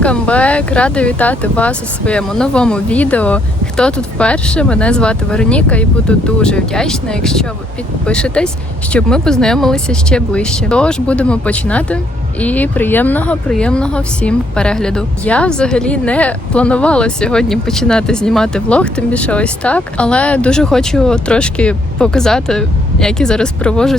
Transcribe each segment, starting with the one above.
Welcome back! Рада вітати вас у своєму новому відео. Хто тут вперше? Мене звати Вероніка і буду дуже вдячна, якщо ви підпишетесь, щоб ми познайомилися ще ближче. Тож будемо починати. І приємного, приємного всім перегляду. Я взагалі не планувала сьогодні починати знімати влог, тим більше ось так. Але дуже хочу трошки показати, як я зараз проводжу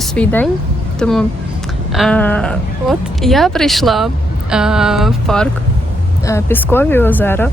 свій день. Тому е, от я прийшла е, в парк Піскові озера.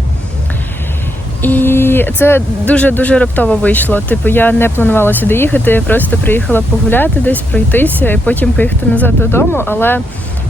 І це дуже дуже раптово вийшло. Типу, я не планувала сюди їхати, я просто приїхала погуляти десь, пройтися і потім поїхати назад додому. Але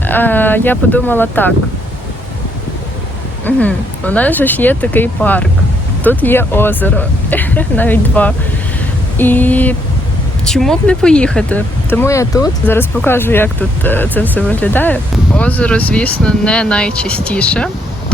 е, я подумала так. Угу. У нас же ж є такий парк, тут є озеро, навіть два. І чому б не поїхати? Тому я тут. Зараз покажу, як тут е, це все виглядає. Озеро, звісно, не найчистіше,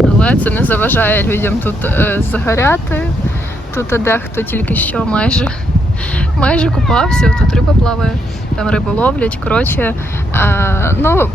але це не заважає людям тут е, загоряти. Тут дехто тільки що майже майже купався, тут риба плаває, там рибу ловлять. Коротше, е, ну.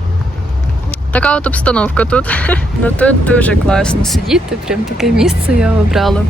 Така от обстановка тут. Ну тут дуже класно сидіти, прям таке місце я обрала.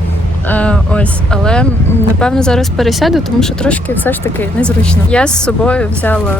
Е, ось, але напевно зараз пересяду, тому що трошки все ж таки незручно. Я з собою взяла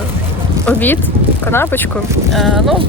обід, канапочку. Е, ну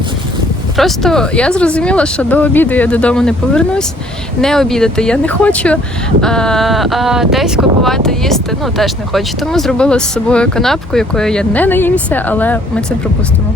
просто я зрозуміла, що до обіду я додому не повернусь. Не обідати я не хочу, е, а десь купувати їсти ну теж не хочу. Тому зробила з собою канапку, якою я не наїмся, але ми це пропустимо.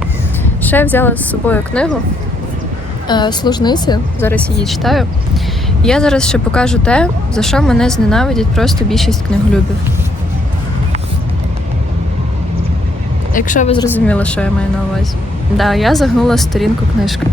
Ще взяла з собою книгу е, служниці. Зараз її читаю. Я зараз ще покажу те, за що мене зненавидять просто більшість книголюбів. Якщо ви зрозуміли, що я маю на увазі. Да, я загнула сторінку книжки.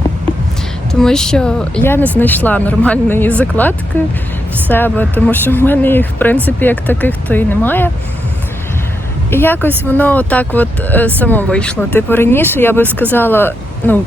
Тому що я не знайшла нормальної закладки в себе, тому що в мене їх, в принципі, як таких то і немає. І якось воно так от е, само вийшло. Типу, раніше я би сказала, ну,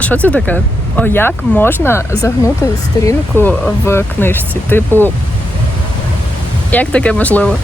що це таке? О, як можна загнути сторінку в книжці? Типу, як таке можливо?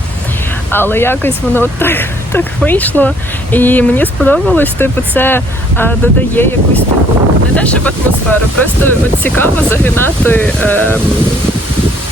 Але якось воно так, так вийшло. І мені сподобалось, типу, це а, додає якусь таку не те, щоб атмосферу, просто от цікаво загинати ем,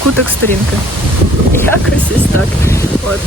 кутик сторінки. Якось ось так. От.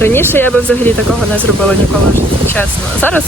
Раніше я би взагалі такого не зробила ніколи в житті, чесно. Зараз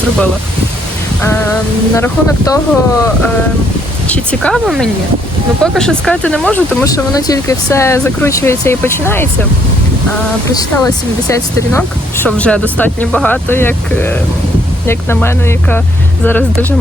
зробила. Ем, на рахунок того, ем, чи цікаво мені, ну поки що сказати не можу, тому що воно тільки все закручується і починається. Прочитала 70 сторінок, що вже достатньо багато, як, е, як на мене, яка зараз дуже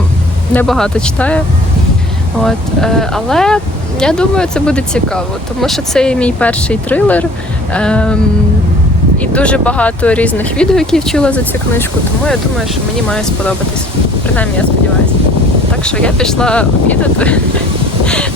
небагато читає. От, е, але я думаю, це буде цікаво, тому що це є мій перший трилер. Ем, і дуже багато різних відгуків чула за цю книжку, тому я думаю, що мені має сподобатись. Принаймні, я сподіваюся. Так що я пішла обідати,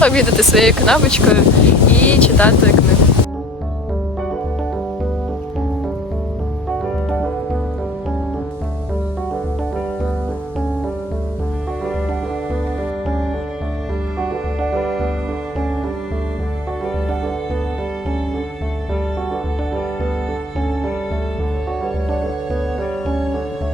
обідати своєю канапочкою і читати книгу.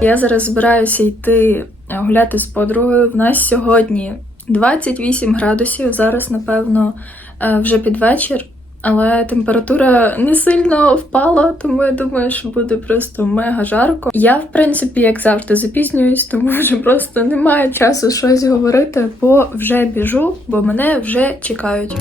Я зараз збираюся йти гуляти з подругою. В нас сьогодні 28 градусів. Зараз, напевно, е, вже під вечір. Але температура не сильно впала, тому я думаю, що буде просто мега жарко. Я, в принципі, як завжди, запізнююсь, тому що просто немає часу щось говорити, бо вже біжу, бо мене вже чекають.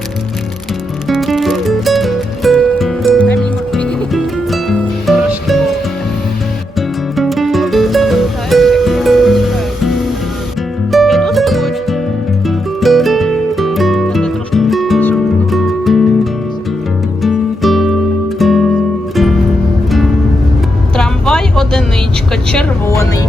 Одиничка, червоний.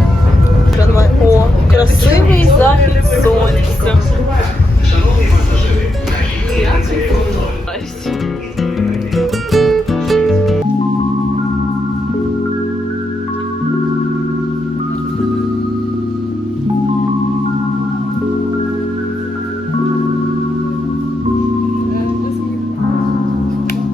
О, красивий захід сонця.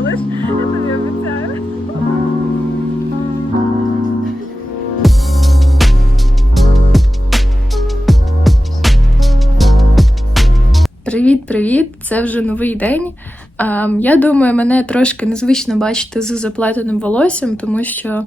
залиш, я тобі обіцяю. Привіт-привіт! Це вже новий день. Я думаю, мене трошки незвично бачити з заплетеним волоссям, тому що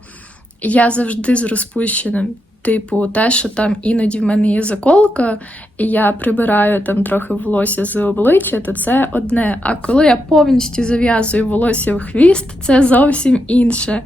я завжди з розпущеним Типу, те, що там іноді в мене є заколка, і я прибираю там трохи волосся з обличчя, то це одне. А коли я повністю зав'язую волосся в хвіст, це зовсім інше.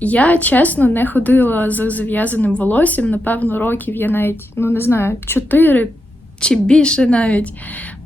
Я чесно не ходила з зав'язаним волоссям, напевно, років я навіть, ну не знаю, 4 чи більше навіть.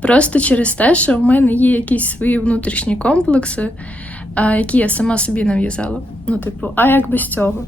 Просто через те, що в мене є якісь свої внутрішні комплекси, які я сама собі нав'язала. Ну, типу, а як без цього?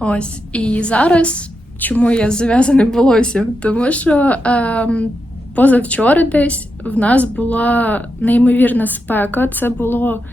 Ось. І зараз, чому я з зав'язаним волоссям? Тому що ем, позавчора десь в нас була неймовірна спека. Це було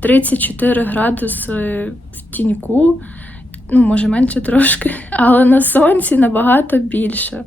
34 градуси в тіньку, ну, може менше трошки, але на сонці набагато більше.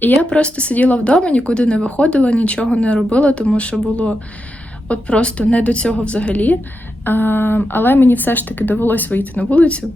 І я просто сиділа вдома, нікуди не виходила, нічого не робила, тому що було от просто не до цього взагалі. А, але мені все ж таки довелось вийти на вулицю.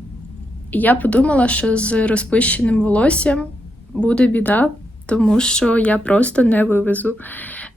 І я подумала, що з розпущеним волоссям буде біда, тому що я просто не вивезу.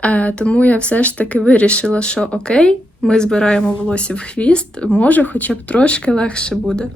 Е, тому я все ж таки вирішила, що окей, ми збираємо волосся в хвіст, може, хоча б трошки легше буде.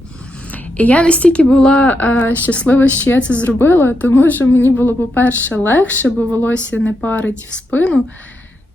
І я настільки була е, щаслива, що я це зробила, тому що мені було, по-перше, легше, бо волосся не парить в спину.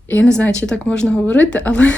Я не знаю, чи так можна говорити, але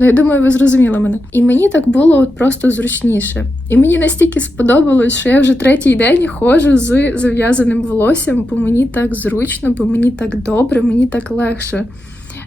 ну, я думаю, ви зрозуміли мене. І мені так було от просто зручніше. І мені настільки сподобалось, що я вже третій день ходжу з зав'язаним волоссям, бо мені так зручно, бо мені так добре, мені так легше.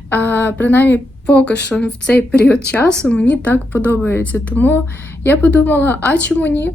А, принаймні, поки що в цей період часу мені так подобається. Тому я подумала, а чому ні?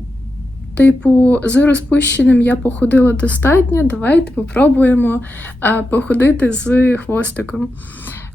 Типу, з розпущеним я походила достатньо, давайте попробуємо а, походити з хвостиком.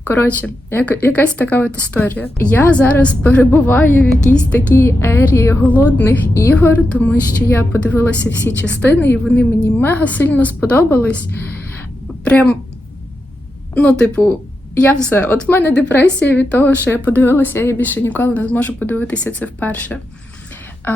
Коротше, як, якась така от історія. Я зараз перебуваю в якійсь такій ері голодних ігор, тому що я подивилася всі частини, і вони мені мега сильно сподобались. Прям, ну, типу, я все. От в мене депресія від того, що я подивилася, я більше ніколи не зможу подивитися це вперше. А,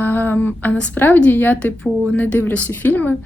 а насправді я, типу, не дивлюся фільми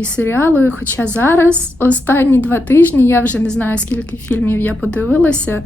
і серіали. Хоча зараз, останні два тижні, я вже не знаю, скільки фільмів я подивилася,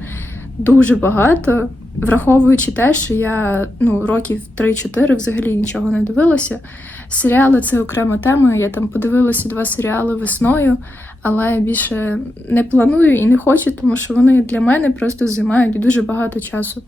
дуже багато. Враховуючи те, що я ну, років 3-4 взагалі нічого не дивилася. Серіали це окрема тема. Я там подивилася два серіали весною, але я більше не планую і не хочу, тому що вони для мене просто займають дуже багато часу.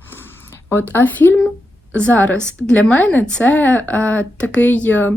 От, а фільм зараз для мене це е, такий е,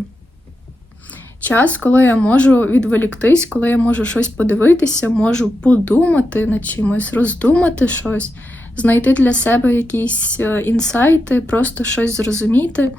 час, коли я можу відволіктись, коли я можу щось подивитися, можу подумати над чимось, роздумати щось, знайти для себе якісь е, інсайти, просто щось зрозуміти.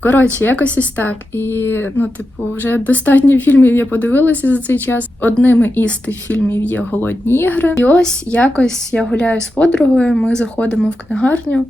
Коротше, якось ось так. І, ну, типу, вже достатньо фільмів я подивилася за цей час. Одними із тих фільмів є Голодні ігри. І ось якось я гуляю з подругою, ми заходимо в книгарню.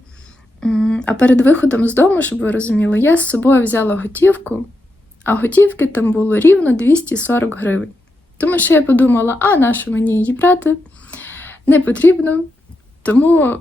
А перед виходом з дому, щоб ви розуміли, я з собою взяла готівку, а готівки там було рівно 240 гривень. Тому що я подумала, а на що мені її брати? Не потрібно. Тому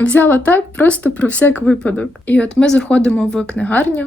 взяла так просто про всяк випадок. І от ми заходимо в книгарню,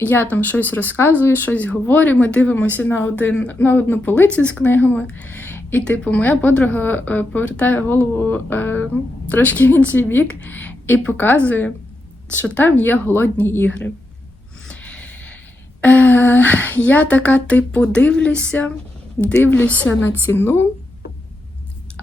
я там щось розказую, щось говорю, ми дивимося на, один, на одну полицю з книгами. І, типу, моя подруга е, повертає голову е, трошки в інший бік і показує, що там є голодні ігри. Е, я така, типу, дивлюся, дивлюся на ціну,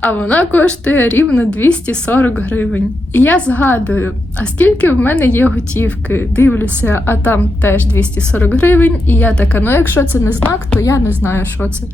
а вона коштує рівно 240 гривень. І я згадую, а скільки в мене є готівки? Дивлюся, а там теж 240 гривень. І я така, ну якщо це не знак, то я не знаю, що це.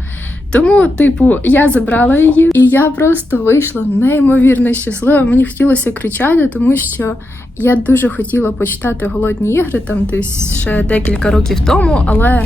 Тому, типу, я забрала її, і я просто вийшла неймовірно щаслива. Мені хотілося кричати, тому що я дуже хотіла почитати голодні ігри там десь ще декілька років тому, але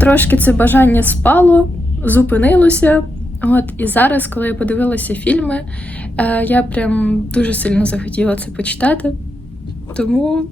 трошки це бажання спало, зупинилося. От і зараз, коли я подивилася фільми, е, я прям дуже сильно захотіла це почитати. Тому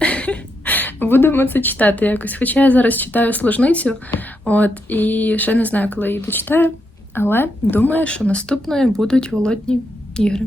будемо це читати якось. Хоча я зараз читаю служницю, от, і ще не знаю, коли її дочитаю, але думаю, що наступною будуть голодні ігри.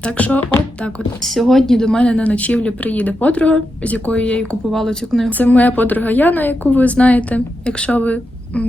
Так що, от так от. Сьогодні до мене на ночівлю приїде подруга, з якою я і купувала цю книгу. Це моя подруга Яна, яку ви знаєте, якщо ви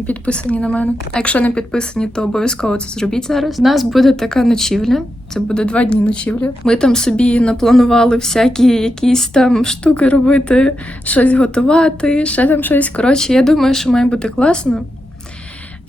підписані на мене. А якщо не підписані, то обов'язково це зробіть зараз. У нас буде така ночівля. Це буде два дні ночівлі. Ми там собі напланували всякі якісь там штуки робити, щось готувати, ще там щось. Коротше, я думаю, що має бути класно.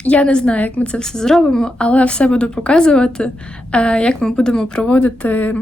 Я не знаю, як ми це все зробимо, але все буду показувати, е, як ми будемо проводити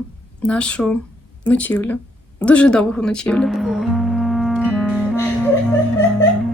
нашу ночівлю. Дуже довгу ночівлю.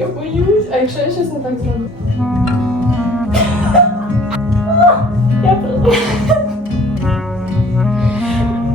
Я боюсь, а якщо я щось не так зроблю? Я просто.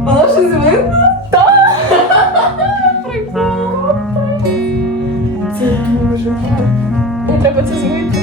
Воно щось видно? Прикол. Це дуже гарно. Треба це змити.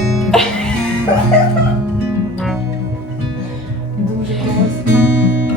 Дуже класно.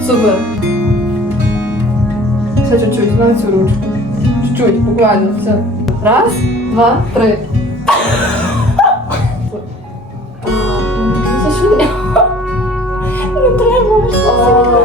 Супер. Ще чуть-чуть, на цю ручку. Чуть-чуть, буквально, все. Раз, два, три. Це що? Не треба.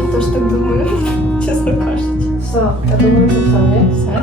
Я теж так думаю, чесно кажучи. Все, я думаю, що все? Все.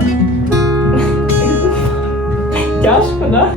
Тяжко, да?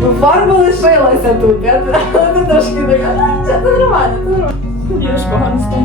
Ну, фарба лишилася тут. Я ти трошки така, «А, це нормально, це нормально. Я ж погано став.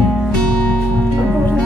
Це капець.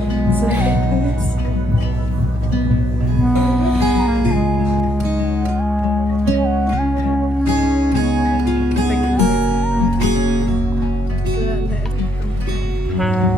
Mm-hmm.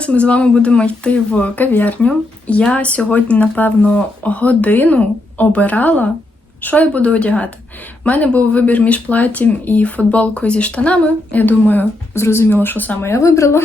Зараз ми з вами будемо йти в кав'ярню. Я сьогодні, напевно, годину обирала, що я буду одягати. У мене був вибір між платтям і футболкою зі штанами. Я думаю, зрозуміло, що саме я вибрала.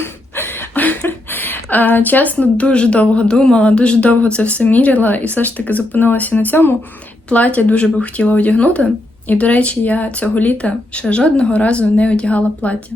Чесно, дуже довго думала, дуже довго це все міряла і все ж таки зупинилася на цьому. Плаття дуже би хотіла одягнути. І, до речі, я цього літа ще жодного разу не одягала плаття.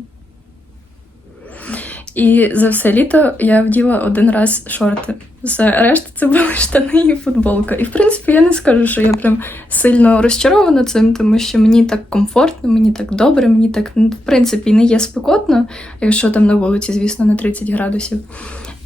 І за все літо я вділа один раз шорти. Все, решта це були штани і футболка. І в принципі я не скажу, що я прям сильно розчарована цим, тому що мені так комфортно, мені так добре, мені так ну, в принципі не є спекотно, якщо там на вулиці, звісно, на 30 градусів.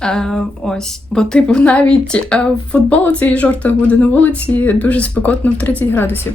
Е, ось, бо типу навіть в футболці і шортах буде на вулиці дуже спекотно в 30 градусів.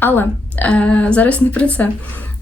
Але е, зараз не про це.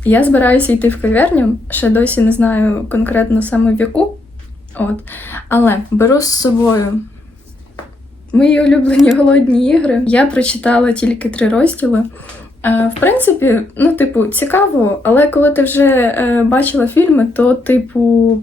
Я збираюся йти в кав'ярню, ще досі не знаю конкретно саме в яку. От. Але беру з собою мої улюблені голодні ігри. Я прочитала тільки три розділи. Е, в принципі, ну, типу, цікаво, але коли ти вже е, бачила фільми, то, типу,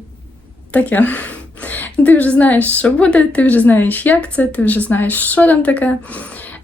таке. Ти вже знаєш, що буде, ти вже знаєш, як це, ти вже знаєш, що там таке.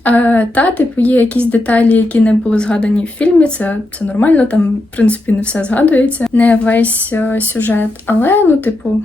Е, Та, типу, є якісь деталі, які не були згадані в фільмі. Це, це нормально, там, в принципі, не все згадується, не весь е, сюжет. Але, ну, типу,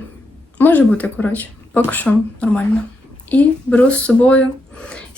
може бути, коротше, поки що нормально. І беру з собою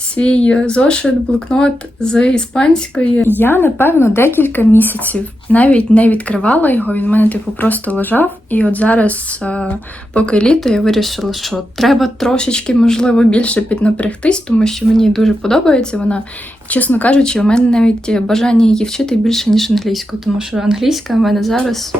свій зошит, блокнот з іспанської. Я, напевно, декілька місяців навіть не відкривала його. Він в мене, типу, просто лежав. І от зараз, е, поки літо, я вирішила, що треба трошечки, можливо, більше піднапрягтись, тому що мені дуже подобається вона. Чесно кажучи, у мене навіть бажання її вчити більше, ніж англійську, тому що англійська в мене зараз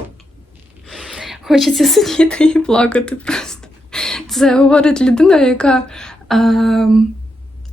хочеться сидіти і плакати просто. Це говорить людина, яка. ем,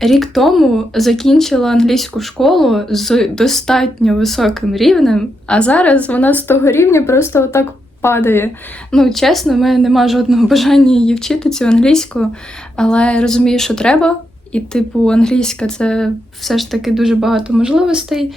Рік тому закінчила англійську школу з достатньо високим рівнем, а зараз вона з того рівня просто отак падає. Ну, чесно, в мене нема жодного бажання її вчити цю англійську, але я розумію, що треба. І, типу, англійська це все ж таки дуже багато можливостей.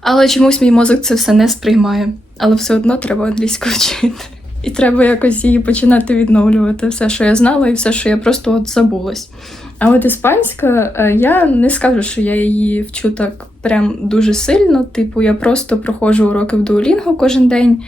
Але чомусь мій мозок це все не сприймає. Але все одно треба англійську вчити. і треба якось її починати відновлювати. Все, що я знала, і все, що я просто от забулась. А от іспанська, е, я не скажу, що я її вчу так прям дуже сильно. Типу, я просто проходжу уроки в Duolingo кожен день.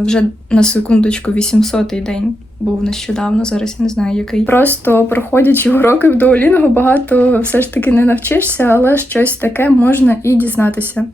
Вже на секундочку 800-й день був нещодавно, зараз я не знаю який. Просто проходячи уроки в Duolingo, багато все ж таки не навчишся, але щось таке можна і дізнатися.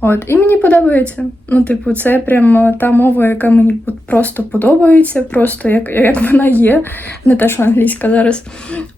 От, і мені подобається. Ну, типу, це прям та мова, яка мені просто подобається, просто як, як вона є, не те, що англійська зараз.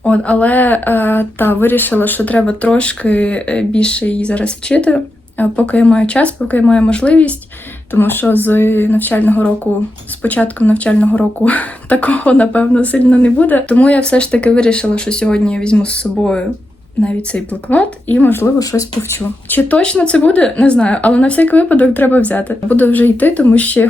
От, але е, та вирішила, що треба трошки е, більше її зараз вчити, е, поки я маю час, поки я маю можливість. Тому що з навчального року, з початком навчального року такого напевно сильно не буде. Тому я все ж таки вирішила, що сьогодні я візьму з собою навіть цей блокнот і, можливо, щось повчу. Чи точно це буде, не знаю, але на всякий випадок треба взяти. Буду вже йти, тому що я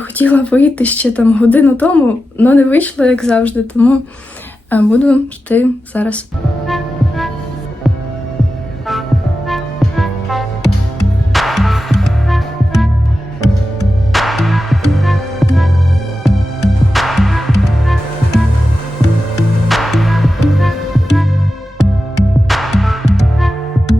хотіла вийти ще там годину тому, але не вийшло, як завжди. Тому е, буду йти зараз.